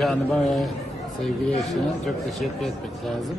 Hanım'a ve sevgili eşine çok teşekkür etmek lazım.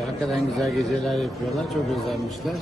E, hakikaten güzel geceler yapıyorlar. Çok özenmişler.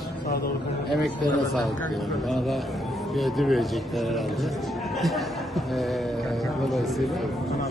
Emeklerine sağlık diyorum. Bana da bir ödül verecekler herhalde. e, dolayısıyla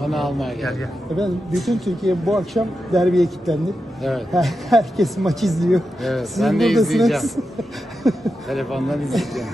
onu almaya geldim. Efendim bütün Türkiye bu akşam derbiye kilitlendi. Evet. Her- Herkes maç izliyor. Evet, Siz ben de buradasınız. izleyeceğim. Telefondan izleyeceğim.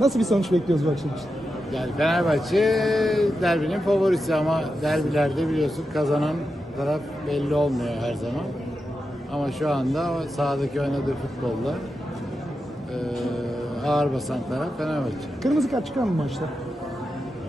Nasıl bir sonuç bekliyoruz bu akşam için? Yani Fenerbahçe derbinin favorisi ama derbilerde biliyorsun kazanan taraf belli olmuyor her zaman. Ama şu anda sahadaki oynadığı futbolla eee, ağır basan taraf Fenerbahçe. Kırmızı kart çıkar mı maçta?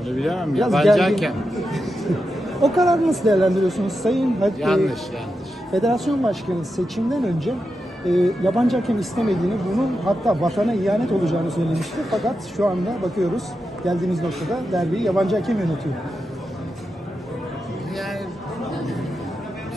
Onu bilemem. Biraz Yabancı gergin. hakem. O kararı nasıl değerlendiriyorsunuz? Sayın Hadi- Yanlış yanlış. Federasyon Başkanı seçimden önce e, yabancı hakem istemediğini, bunun hatta vatana ihanet olacağını söylemişti. Fakat şu anda bakıyoruz geldiğimiz noktada derbiyi yabancı hakem yönetiyor. Yani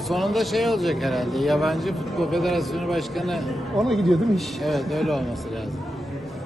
sonunda şey olacak herhalde. Yabancı Futbol Federasyonu Başkanı Ona gidiyor değil mi iş? evet öyle olması lazım.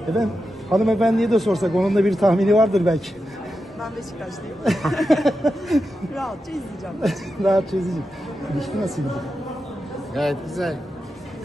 Efendim hanımefendiye de sorsak onun da bir tahmini vardır belki. Ben Beşiktaşlıyım. Rahatça izleyeceğim. Rahatça izleyecek. İlişki nasıl gidiyor? Gayet güzel.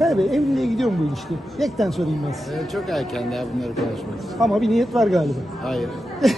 Bey evliliğe gidiyor mu bu ilişki? Yekten sorayım ben size. Ee, çok erken daha bunları konuşmak için. Ama bir niyet var galiba. Hayır.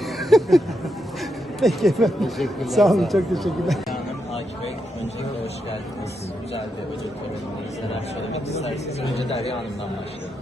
Peki efendim. Teşekkürler, Sağ olun, sağ olun. çok teşekkürler. Hanım, Akif Bey, öncelikle hoş geldiniz. Güzel bir ödül törenindeyız. Neler söylemek istersiniz? Önce Derya Hanım'dan başlayalım.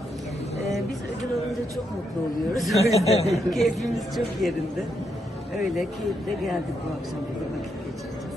Ee, biz ödül alınca çok mutlu oluyoruz. O yüzden Keyfimiz çok yerinde. Öyle keyifle geldik bu akşam burada vakit geçireceğiz.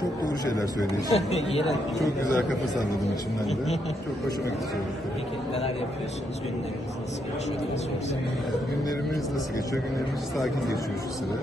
Çok doğru şeyler söylüyorsun. Çok güzel kafa salladım içimden de. Çok hoşuma gitti söyledikleri. Peki neler yapıyorsunuz? Günleriniz nasıl geçiyor diye sorsam. Evet, günlerimiz nasıl geçiyor? Günlerimiz sakin geçiyor şu sıra.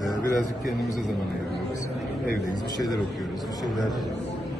Ee, birazcık kendimize zaman ayırıyoruz. Evdeyiz, bir şeyler okuyoruz, bir şeyler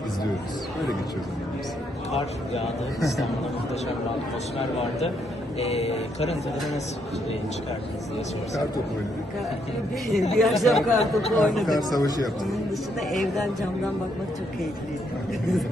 izliyoruz. Öyle geçiyor zamanımız. Kar yağdı. İstanbul'da muhteşem bir atmosfer vardı. Ee, karın tadını nasıl e, çıkardınız diye sorsam. Kar topu oynadık. bir, bir akşam kartopu Kar oynadık. savaşı yaptık. Bunun dışında evden camdan bakmak çok keyifliydi.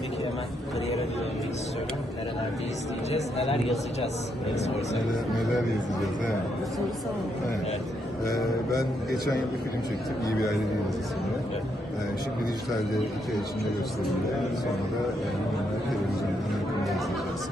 Peki hemen kariyere dönmek istiyorum. Nerelerde izleyeceğiz? Neler yazacağız diye sorsam. Neler, neler yazacağız he. Bu soru sağ Evet. Evet. Ee, ben geçen yıl bir film çektim. İyi bir aile değiliz isimli. Ee, şimdi dijitalde iki içinde gösterildi. Sonra da e, normal televizyondan yakında izleyeceğiz.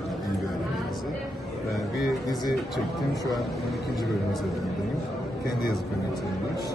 Değiliz. Ee, bir dizi çektim. Şu an onun ikinci bölüm hazırlığındayım. Kendi yazıp yönettiğim iş.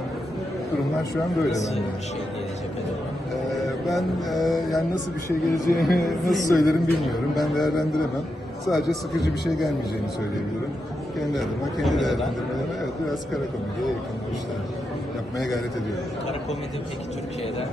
Durumlar şu an böyle Nasıl bende. bir şey? Ee, ben e, yani nasıl bir şey geleceğini nasıl söylerim bilmiyorum. Ben değerlendiremem. Sadece sıkıcı bir şey gelmeyeceğini söyleyebilirim. Kendi adıma, kendi değerlendirmelerime evet biraz kara komediye yakın işler yapmaya gayret ediyorum. Kara komedi peki Türkiye'de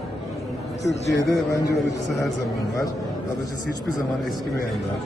Türkiye'de bence alıcısı her zaman var. Alıcısı hiçbir zaman eskimeyen var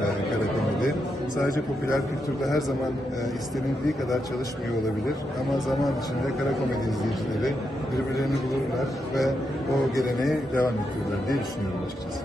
e, kara komedi. Sadece popüler kültürde her zaman e, istenildiği kadar çalışmıyor olabilir. Ama zaman içinde kara komedi izleyicileri birbirlerini bulurlar ve o geleneği devam ettirirler diye düşünüyorum açıkçası.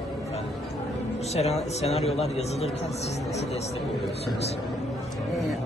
Bu sena- senaryolar yazılırken siz nasıl destek oluyorsunuz? Ee,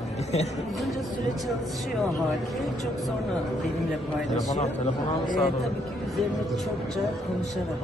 uzunca süre çalışıyor Haki. Çok sonra benimle paylaşıyor. Ee, tabii ki üzerine çokça konuşarak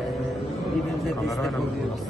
e, birbirimize destek oluyoruz.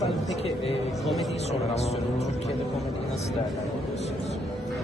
Ben peki e, komediyi sormak istiyorum. Türkiye'de komediyi nasıl değerlendiriyorsunuz?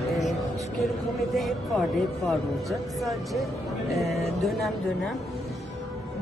Ee, Türkiye'de komedi hep vardı, hep var olacak. Sadece e, dönem dönem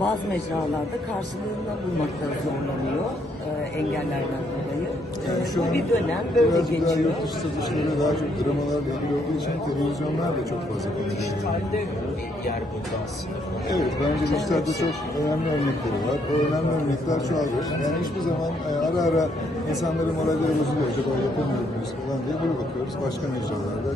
bazı mecralarda karşılığını bulmakta zorlanıyor e, engellerden dolayı. E, bu bir dönem böyle Biraz daha geçiyor. yurt dışı satışları daha çok dramalarla ilgili olduğu için televizyonlar da çok fazla yayınlıyor. Dijitalde bir yer buldu aslında. Evet, bence dijitalde çok önemli örnekleri var. O önemli örnekler çoğalır. Yani hiçbir zaman e, ara ara insanların moralleri bozuluyor. Acaba yapamıyor muyuz falan diye böyle bakıyoruz. Başka mecralarda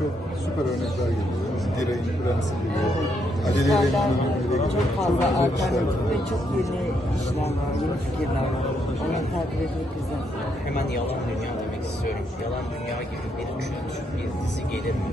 çok süper örnekler geliyor. Direğin Prensi gibi, Aceleyle İnanın ele Çok geçiyor. fazla alternatif ve çok yeni işler var, yeni fikirler var. Onları takip etmek güzel. Hemen yalan dünya demek istiyorum. Yalan dünya gibi bir kült bir dizi gelir mi?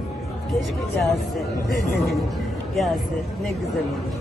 Keşke gelse. gelse. Ne güzel olur.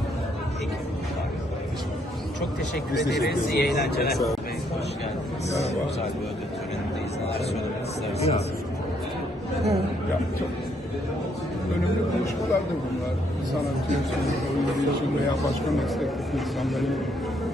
Peki. Çok teşekkür Biz teşekkür ederiz. İyi eğlenceler. Hoş geldiniz. Güzel bir ödül törenindeyiz. Neler söylemek istersiniz? Ya çok önemli buluşmalardır bunlar. Sanatçı için, oyuncu için veya başka meslekteki insanların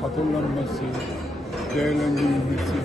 hatırlanması, değerlendirilmesi,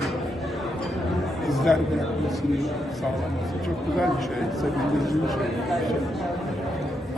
izler bırakmasını sağlaması çok güzel bir şey, sevindirici bir şey.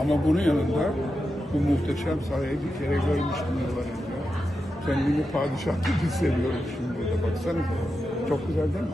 Ama bunun yanında bu muhteşem sarayı bir kere görmüştüm yıllar önce. Kendimi padişah gibi hissediyorum şimdi burada baksanıza. Çok güzel değil mi?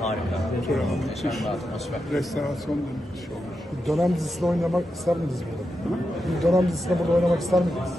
Harika. Muhteşem müthiş. bir atmosfer. Restorasyon da müthiş olmuş. Dönem dizisinde oynamak ister miydiniz burada? Bir dönem dizisinde burada oynamak ister miydiniz?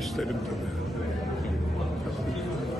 İsterim tabii.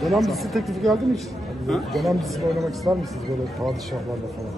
Dönem dizisi teklifi geldi mi hiç? Ha? Dönem dizisinde oynamak ister misiniz böyle padişahlarla falan?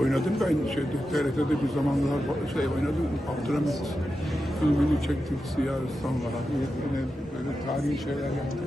Oynadım ben şeyde TRT'de bir zamanlar şey oynadım. Abdülhamit filmini çektik Siyah İstanbul'a. Yine böyle tarihi şeyler yaptık.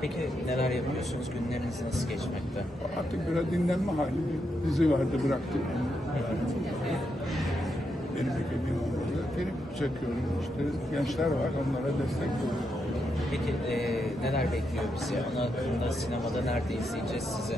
Peki neler yapıyorsunuz? Günleriniz nasıl geçmekte? Artık biraz dinlenme hali dizi vardı bıraktık. Benim ekibim olmadı. Film çekiyorum işte. Gençler var onlara destek oluyorum. Peki e, neler bekliyor bizi? Ana akımda sinemada nerede izleyeceğiz sizi?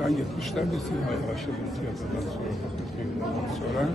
Ben 70'lerde sinemaya başladım tiyatrodan sonra. Ondan sonra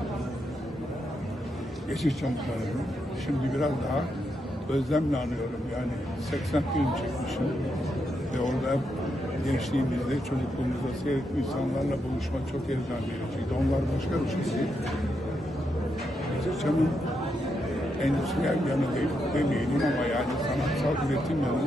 Yeşilçam tanıdım. Şimdi biraz daha özlemle anıyorum. Yani 80 film çekmişim. Ve orada gençliğimizde, çocukluğumuzda seyrettiğim insanlarla buluşmak çok heyecan vericiydi. Onlar başka bir şey değil. Yeşilçam'ın endüstriyel yanı değil, demeyelim ama yani sanatsal üretim yanı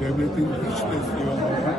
devletin hiç desteği olmadan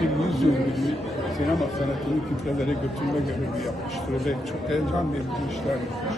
bir yüzyıl gibi sinema sanatını kitlelere götürme görevi yapmıştır ve çok heyecan verici işler yapmış.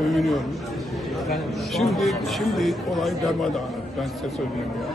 Övünüyorum. Şimdi, şimdi olay darmadağınık. Ben size söyleyeyim ya.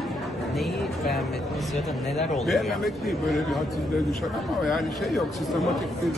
neyi beğenmediniz ya da neler oluyor? Beğenmemek değil böyle bir hadsizliğe düşer ama yani şey yok, sistematik bir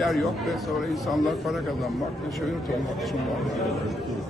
yer yok ve sonra insanlar para kazanmak ve şöhret olmak için var.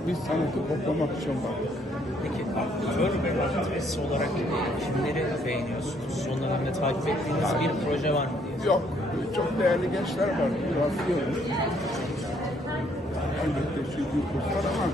Biz sanatı toplamak için var. Peki aktör ve aktrisi olarak kimleri beğeniyorsunuz? Son dönemde takip ettiğiniz bir proje var mı diye. Yok, çok değerli gençler var. Rastlıyorum. Elbette çünkü kurslar ama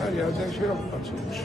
her yerde şey açılmış.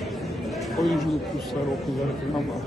Oyunculuk kursları, okulları falan var.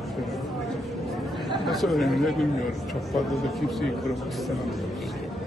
Nasıl öğrenilir bilmiyorum. Çok fazla da kimseyi kırmak istemem.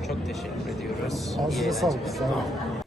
Çok teşekkür ediyoruz. Ağzınıza sağlık. Sağ olun.